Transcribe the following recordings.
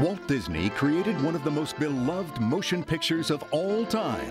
Walt Disney created one of the most beloved motion pictures of all time.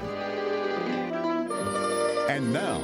And now,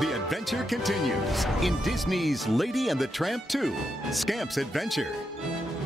the adventure continues in Disney's Lady and the Tramp 2 Scamp's Adventure.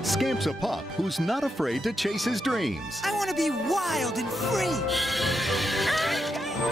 Scamp's a pup who's not afraid to chase his dreams. I want to be wild and free.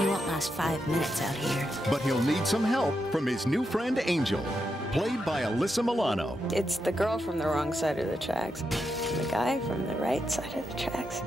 You won't last five minutes out here. But he'll need some help from his new friend Angel, played by Alyssa Milano. It's the girl from the wrong side of the tracks, and the guy from the right side of the tracks.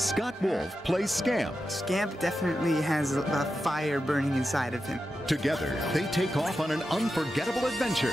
Scott Wolf plays Scamp. Scamp definitely has a, a fire burning inside of him. Together, they take off on an unforgettable adventure.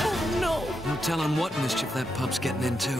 Oh, no telling what mischief that pup's getting into.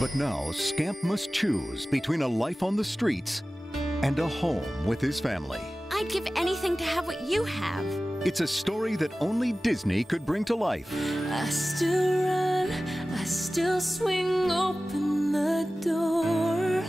But now, Scamp must choose between a life on the streets and a home with his family. I'd give anything to have what you have. It's a story that only Disney could bring to life. I still run, I still swing open the door.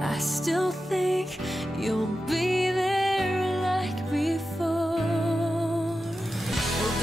I still think you'll be there like before. Well,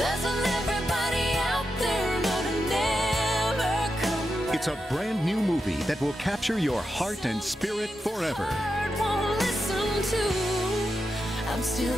It's a brand new movie that will capture your heart and spirit forever. back? Won't listen to. I'm still.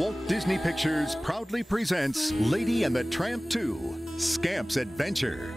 Walt Disney Pictures proudly presents Lady and the Tramp 2 Scamp's Adventure.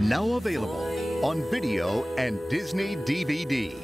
Now available on video and Disney DVD.